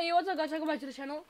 Hey, what's up guys, welcome back to the channel.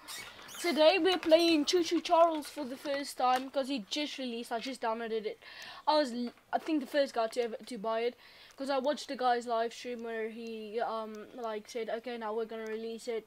Today we're playing Choo Choo Charles for the first time because he just released, I just downloaded it. I was, I think the first guy to ever, to buy it because I watched the guy's live stream where he um like said, okay now we're gonna release it.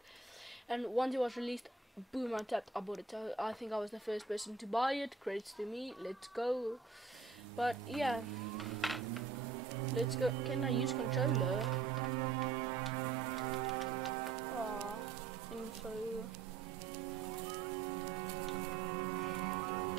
And once it was released, boom, I tapped, I bought it. So I think I was the first person to buy it, credits to me, let's go. But yeah, let's go, can I use controller?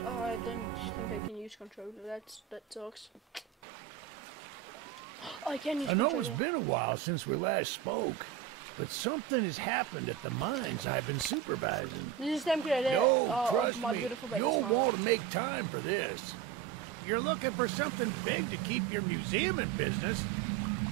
Oh, I don't think I can use controller. That's that sucks. I can use I know controller. it's been a while since we last spoke, but something has happened at the mines I've been supervising. This is Sam Credit. No, uh, trust me, beautiful you'll want to make time for this. You're looking for something big to keep your museum in business?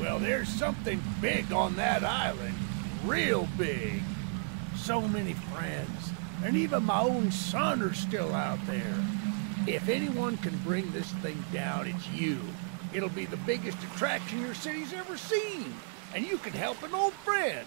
Well, there's something big on that island. Real big. So many friends. And even my own son are still out there. If anyone can bring this thing down, it's you. It'll be the biggest attraction your city's ever seen. And you can help an old friend.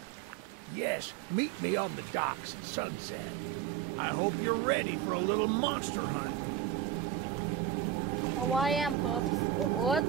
Yes, meet me on the docks at sunset. I hope you're ready for a little monster hunt. Oh, I am pups. What?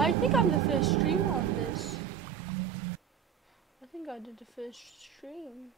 I think I'm the first streamer. I did the first stream.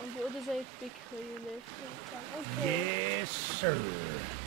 On the other side, pick where you live. Okay. Yes, sir.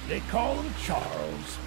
They call him Charles.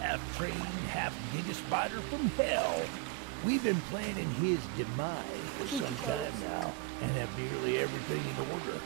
Half trained, half giga spider from hell. We've been planning his demise for some time now and have nearly everything in order.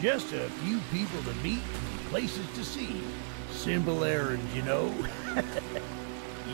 Just a few people to meet and places to see. Simple errands, you know.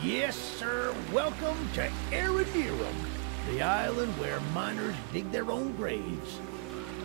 yes, sir. Welcome to Aranearum, the island where miners dig their own graves.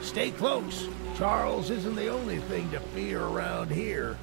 Stay close. Charles isn't the only thing to fear around here.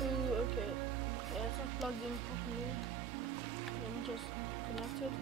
Okay. Yeah, it's not plugged in properly. Let me just connect it.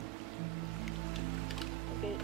Okay.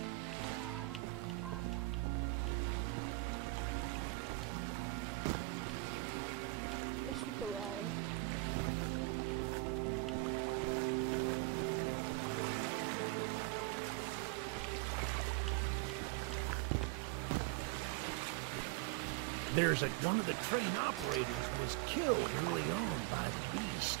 There's a one of the train operators was killed early on by the beast.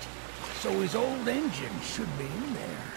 So his old engine should be in there.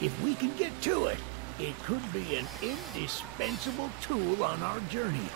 If we can get to it, it could be an indispensable tool on our journey.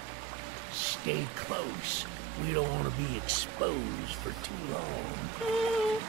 Stay close. We don't want to be exposed for too long.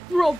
Bro.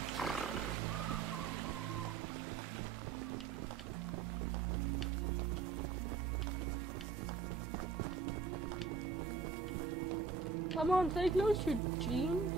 Come on, stay closer, Gene.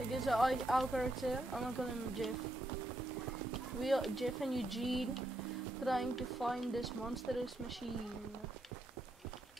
I guess I, our character, I'm not calling him Jeff. We are Jeff and Eugene trying to find this monstrous machine.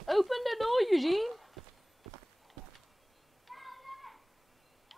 Open the door, Eugene!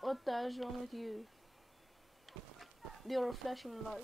What the hell is wrong with you? You're a flashing light.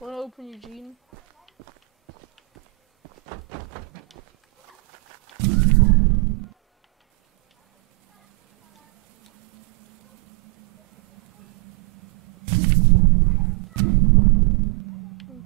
Wanna open Eugene?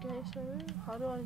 Okay, so how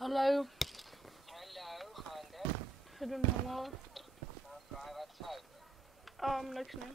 Hallo, Hallo, gaande. we doen normaal. Maar wat fout? Um, niks meer.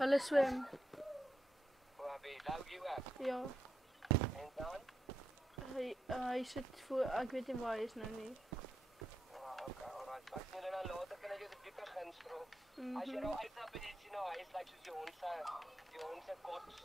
Hulle swem. Jy? Ja. En dan? Hy uh, hy sit voor ek weet nie waar hy is nou nie. Ah, okay, alright. Ek sien dan later kan ek jou op die begin stroop. As jy nou uitstap en jy sien nou hy is like soos die hond se die hond se kots.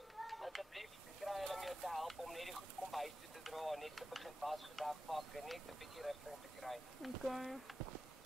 Asseblief kry hulle om jou te help om net die goed kom huis toe te dra en net te begin vasgedap pak en net 'n bietjie rigting te kry. Okay.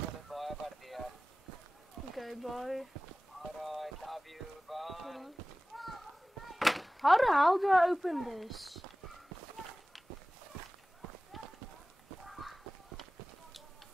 Dit is baie waardeer. Okay, bye. How the hell do I open this?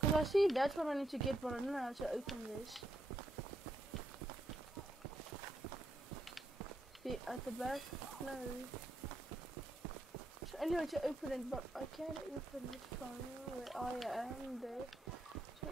Because I see that's what I need to get, but I don't know how to open this. See, at uh, the back? No. So anyway, to open it, but I can't open it from where I am there. So,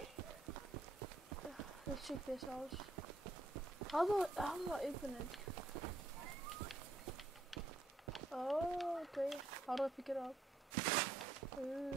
let's check this house. How about how about I open it? Oh, okay. How do I pick it up? Ooh.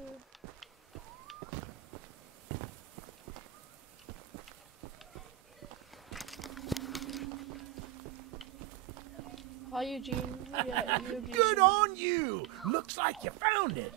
Hi, Eugene. Yeah, Eugene. Good on you! Looks like you found it.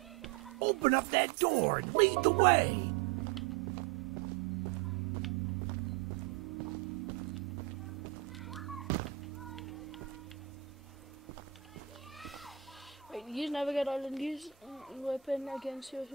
Open up that door and lead the way. Navigate island. Use mm, weapon against your.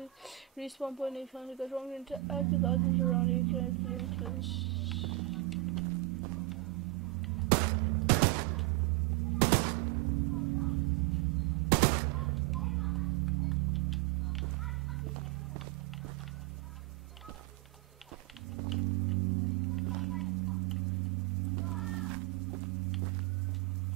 Respawn point if found goes wrong. Interact with items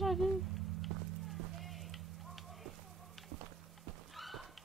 I?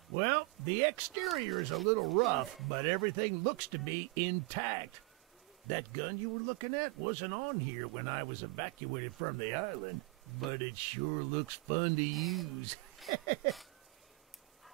Well, the exterior is a little rough, but everything looks to be intact. That gun you were looking at wasn't on here when I was evacuated from the island, but it sure looks fun to use.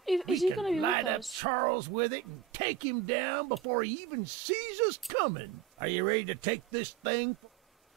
Is, We is he can light up? Charles with it and take him down before he even sees us coming. Are you ready to take this thing?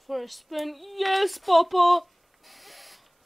For a spin? Yes, Papa!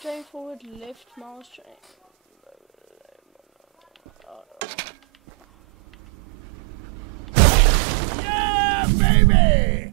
Train forward, left mouse train. Yeah, baby!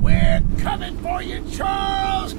We're coming for you, Charles!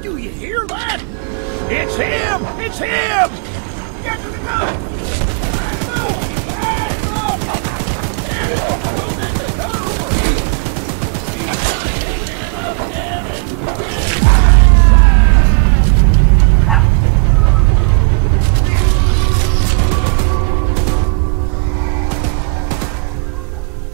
Do you hear that? It's him! It's him! Get to the gun!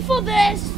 For this!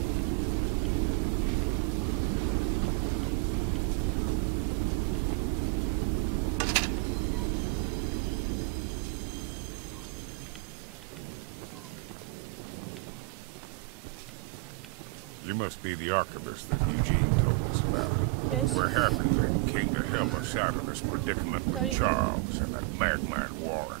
You must be the archivist that Eugene told us about. Yes. We're happy that came to help us out of this predicament with Charles and that madman Warren.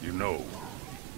You know,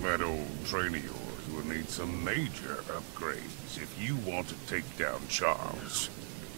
that old train of yours will need some major upgrades if you want to take down Charles.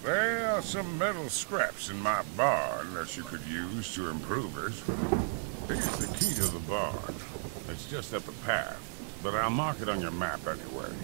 There are some metal scraps in my barn that you could use to improve it. Here's the key to the barn. It's just up the path, but I'll mark it on your map anyway.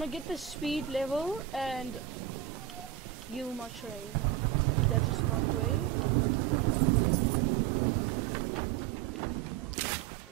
I'm gonna get the speed level and you my train. That's a smart way.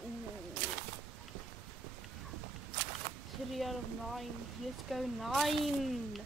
Ooh. Three out of nine. Let's go nine.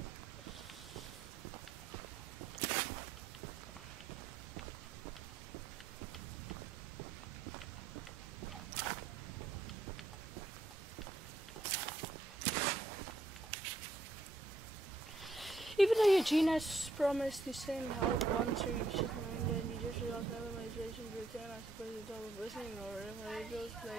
Even though Eugene has promised to send help once he reaches London, he just realized never my station to return. I suppose it's all listening or if I goes play.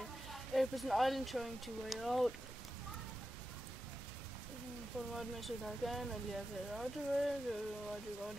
Air an island trying to way out. Mm, For what message I can, I left it out of it. What you got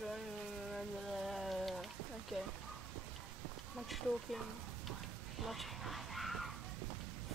Okay. Much talking. Much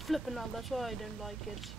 flipping out. That's why I don't like it.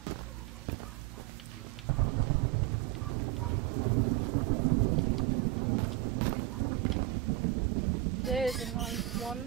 There's a Where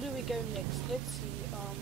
do we go next? Let's see. Um,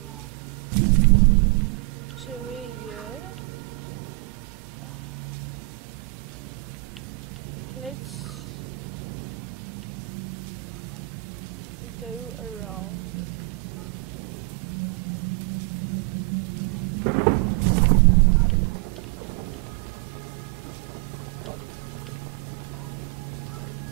so we're here. Let's go around.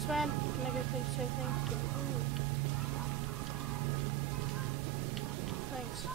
Thanks, man. Can I go thank you? Ooh. Thanks.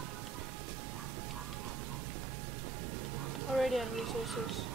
Already resources.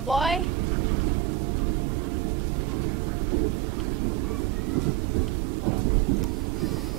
Boy.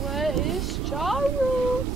Where is Charles?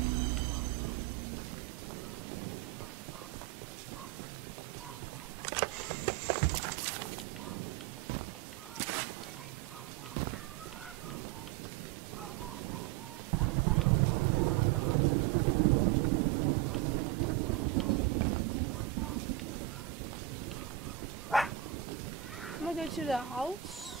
I'm gonna go to the house.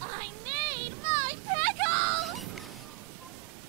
I need my pickles!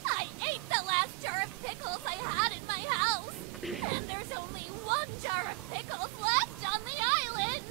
I ate the last jar of pickles I had in my house, and there's only one jar of pickles left on the island.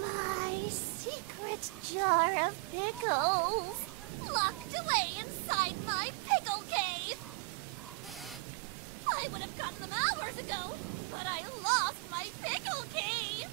My secret jar of pickles, locked away inside my pickle cave. I would have gotten them hours ago, but I lost my pickle cave.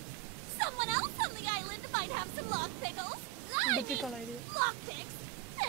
Someone else on the island might have some locked pickles. I The need pickle lady. lockpicks.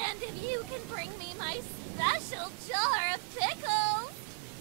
And if you can bring me my special jar of pickles,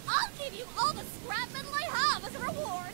I'll give you all the scrap metal I have as a reward.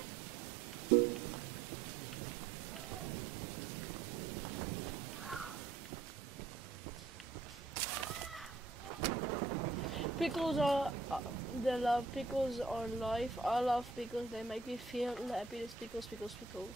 Pickles are, uh, they love pickles are life. I love pickles. They make me feel happiness. Pickles, pickles, pickles.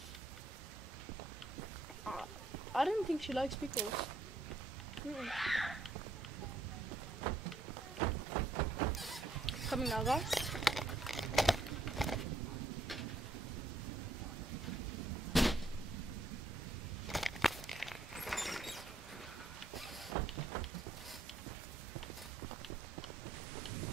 Uh, I don't think she likes pickles. Mm-mm. Coming now, guys.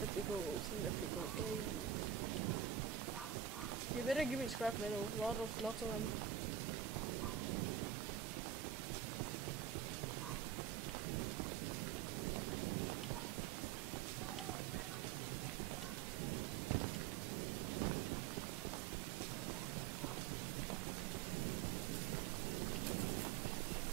Let's go pickles in the. You better give me scrap metal. Lot of lots of them.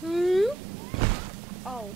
Hmm? Oh.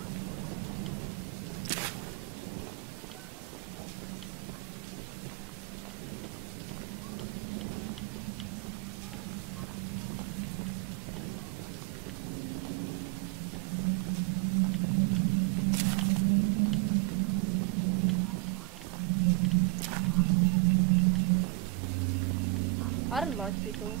I don't like pickles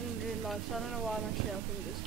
in real life, so I don't know why I'm actually helping this.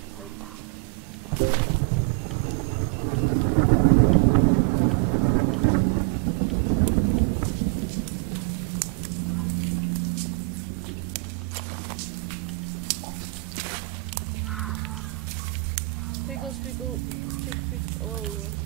Pickles, pickle, pick, pick, oh.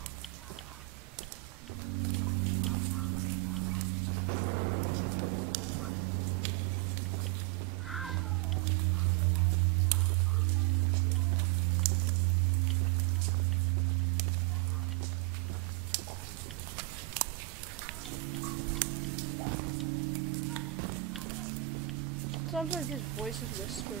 Sounds like his voice is whispering.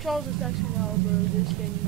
Charles is actually now, bro. This game is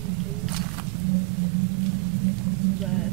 bad.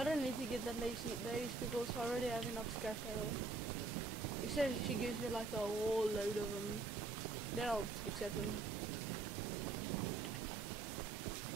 I don't need to get that lazy those pickles. I already have enough metal. You said she gives me like a whole load of them. Then I'll accept them.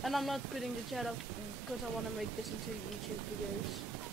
And I'm not putting the chat up because I want to make this into YouTube videos.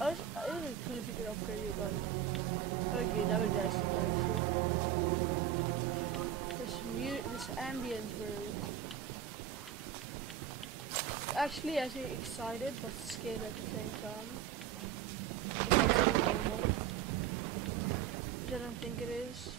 I was. It would. Actually, I say excited but scared at the same time. I don't think it is.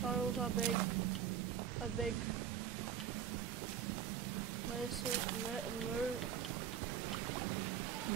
Charles, I beg.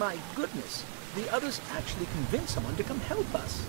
My goodness, the others actually convinced someone to come help us.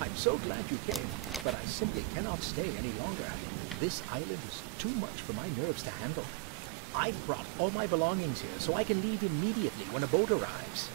I'm so glad you came, but I simply cannot stay any longer. This island is too much for my nerves to handle. I've brought all my belongings here so I can leave immediately when a boat arrives.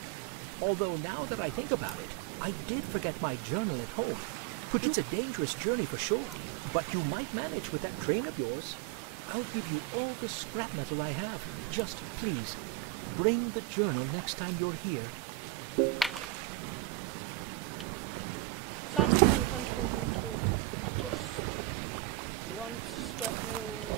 Although now that I think about it, I did forget my journal at home. It's a dangerous journey for sure, but you might manage with that train of yours. I'll give you all the scrap metal I have. Just please, bring the journal next time you're here. More.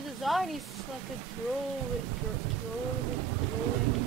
Is is like a draw with drawing.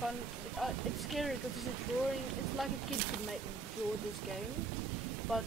Con- uh, it's scary because it's a drawing. It's like a kid could make draw this game, but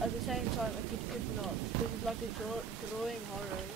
at the same time a kid could not. This is like a draw, drawing horror.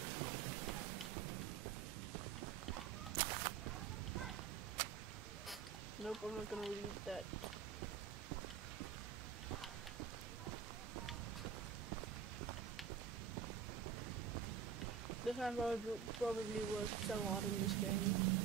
Nope, I'm not gonna read that. This man probably, probably worked so hard in this game.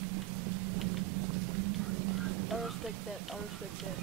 I respect that, I respect that.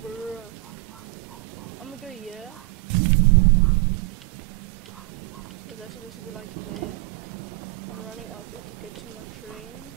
Bruh. I'm gonna go here. Cause that's supposed to be like there. I'm running out to get to my train.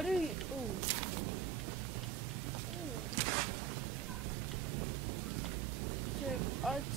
Why do you? Ooh.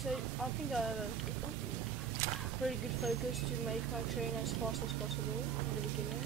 So I think I have a pretty good focus to make my train as fast as possible in the beginning.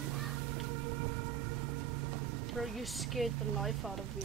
Bro, you scared the life out of me.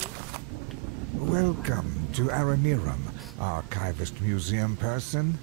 Welcome to Aranearum, Archivist Museum person.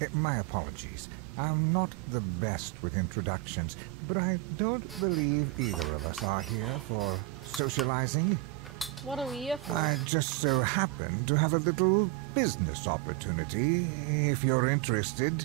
Eh, My apologies. I'm not the best with introductions, but I don't believe either of us are here for socializing. What are we here for? I just so happen to have a little business opportunity, if you're interested.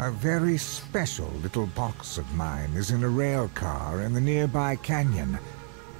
A very special little box of mine is in a rail car in the nearby canyon,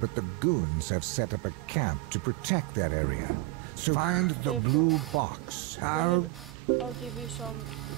but the goons have set up a camp to protect that area. So find the blue box. I'll I'll give you some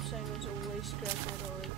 same as always scrap metal as well.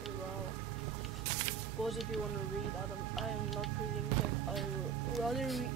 Pause if you want to read. I don't. I am not reading. I would rather read.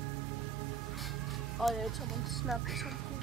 Oh, I heard someone snap or something.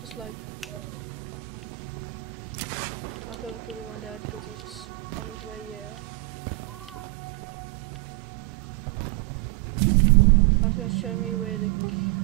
Just like. I'm gonna kill my dad because he's on his way here. I was gonna show me where the.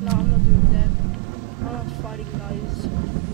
No, I'm not doing that. I'm not fighting guys.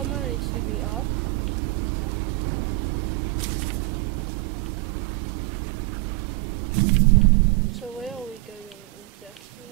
armor needs to be up. So where are we going exactly?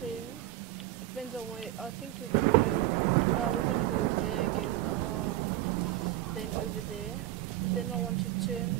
So on where. I think we can go. Uh, we're gonna go there again. Uh, then over there. Then I want to turn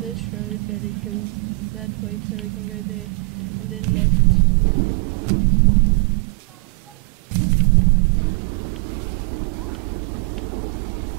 this road that it goes that way so we can go there and then left.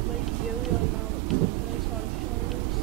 Wait, here we are now. Nice lot of cars.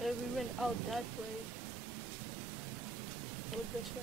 Uh, we went out that way. Or oh, this way.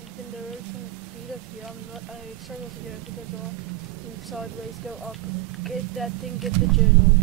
And then the from feet up here. I'm not, I struggle to get it because move sideways, go up, get that thing, get the journal.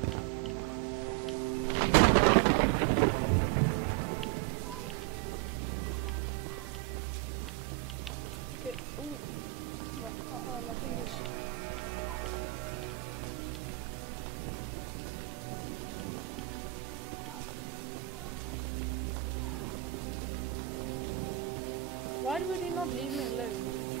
Not leave me alone?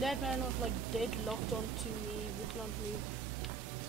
That man was like dead locked onto me, would not move.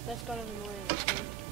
That's kind of annoying.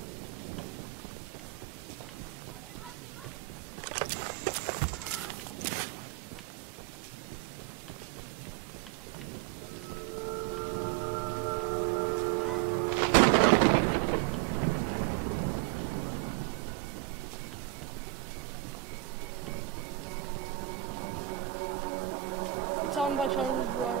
Sound by Charles Brown.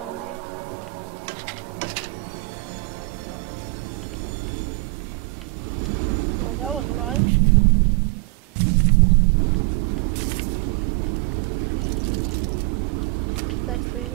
Oh, that was right. That's big.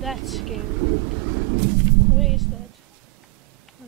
That's scary. Where is that?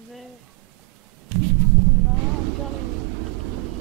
There. No, I'm coming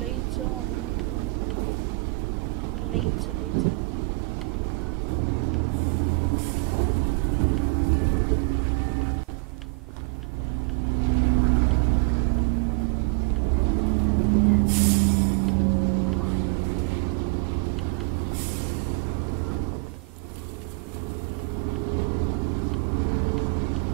later on. Later, later.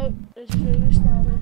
Oh, it's really started.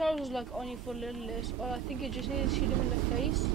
Was like only for little less, or I think you just need to shoot him in the face.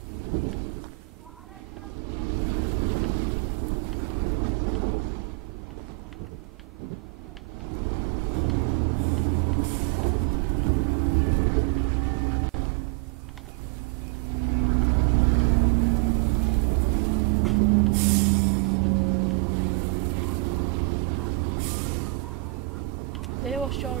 There was Charles.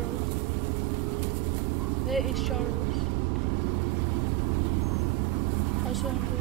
There is Charles. I saw him there.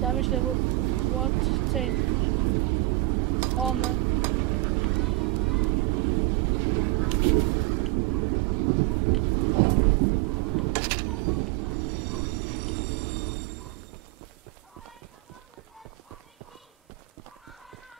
Damage level. What? 10. Armor.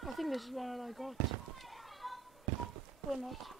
I think this is what I got. Or not.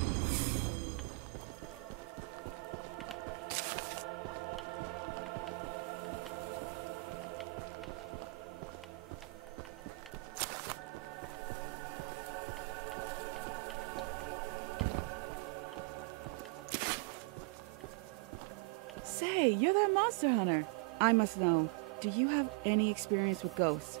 You're that monster hunter. I must know, do you have any experience with ghosts?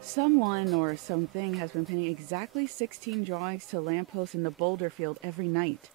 Someone or something has been pinning exactly 16 drawings to lampposts in the boulder field every night.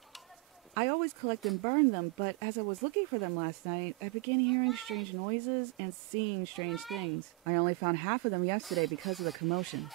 I always collect and burn them, but as I was looking for them last night, I began hearing strange noises and seeing strange things. I only found half of them yesterday because of the commotion.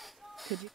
Could you?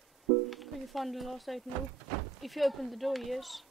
Could you find the last eight? No. If you open the door, yes.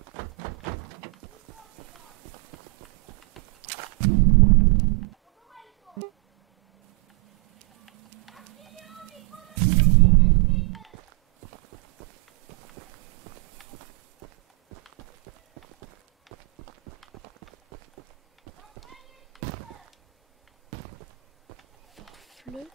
Flip?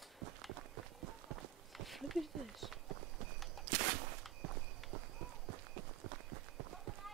Flip is this?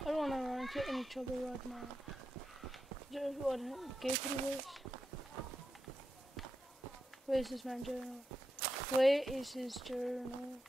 I don't want to through this. Where's this man journal? Where is his journal?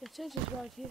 It says it's right here.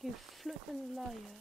You liar.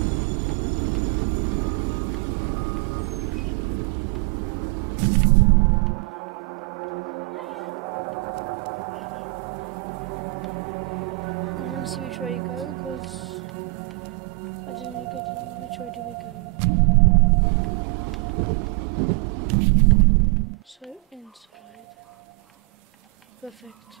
Perfect.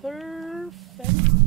Perfect.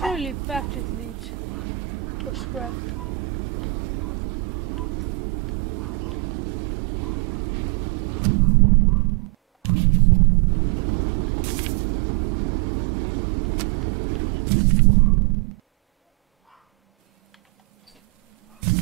To the beach for scrap.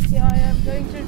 Yeah, I am going to.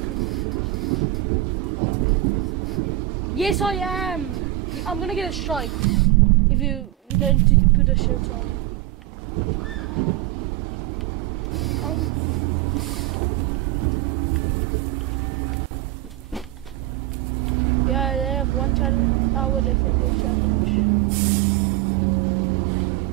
Yes, I am. I'm gonna get a strike if you don't t- put a shirt on. Yeah, they have one challenge. I would definitely challenge.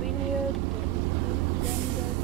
Been here, done that.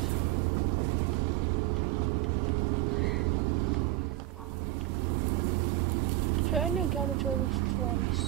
Training encounter travels twice.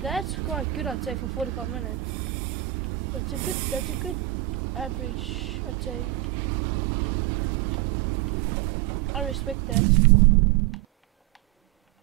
That's quite good, Say, for 45 minutes. That's a good, that's a good average, I'd say. I respect that.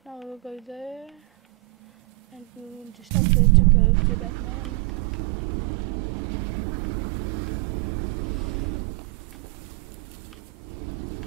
Now we'll go there. And we will just stop there to go to Batman.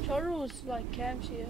Charles like camps here.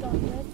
Done that.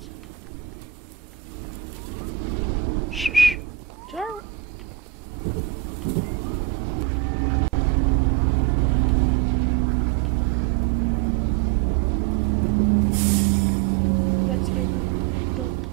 Charles. Let's get done.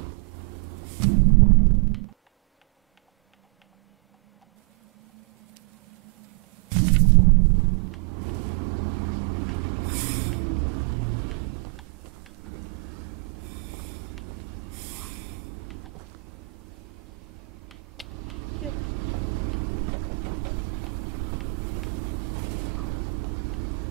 Yep.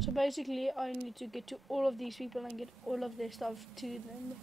So basically, I need to get to all of these people and get all of their stuff to them.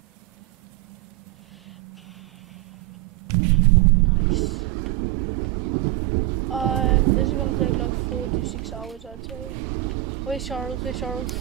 Um, this is gonna take like four to six hours, I'd say. Where's Charles? Where's Charles?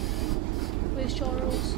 Where's Charles?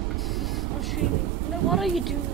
I'm streaming. No, what are you doing?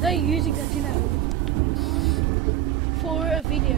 They're using that, you know, for a video.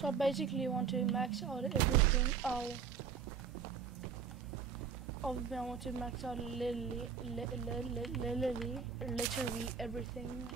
So I basically want to max out everything. Oh. Obviously, I want to max out literally, li- li- li- literally, literally everything.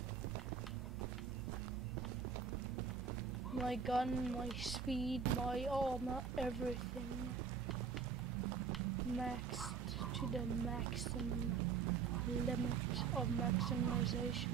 My gun, my speed, my armor, everything. Maxed to the maximum limit of maximization.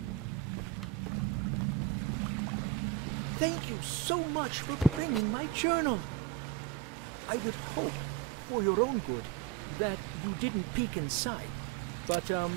Thank you so much for bringing my journal. I would hope, for your own good, that you didn't peek inside. But, um,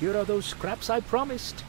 here are those scraps I promised.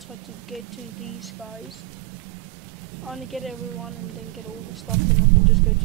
To go to get to these guys. I want to get everyone and then get all the stuff and I can just go to.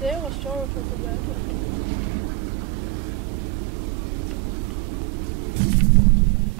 There was Choro for the back.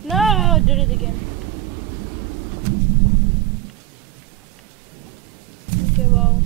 No, I did it again. Okay, well.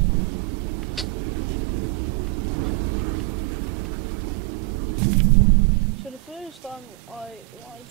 So the first time I was,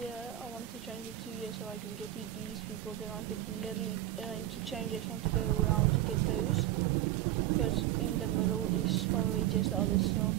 yeah, I wanted to change it to years so I can get these people. Then I could literally uh, interchange it want to go around to get those. Because in the middle is probably just other stuff.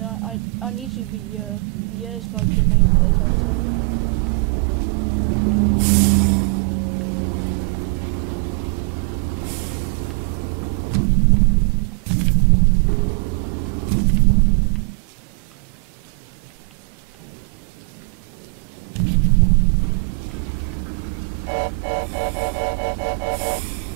No, I I need to be uh, years like the main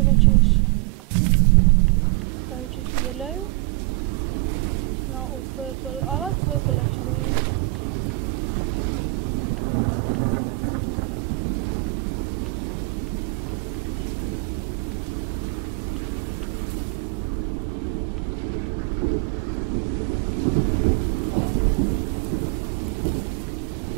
Can choose.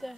Gotta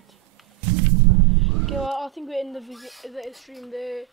that. Okay, well, I think we're in the the stream there,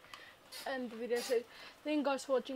and the video. So, thank you guys for watching.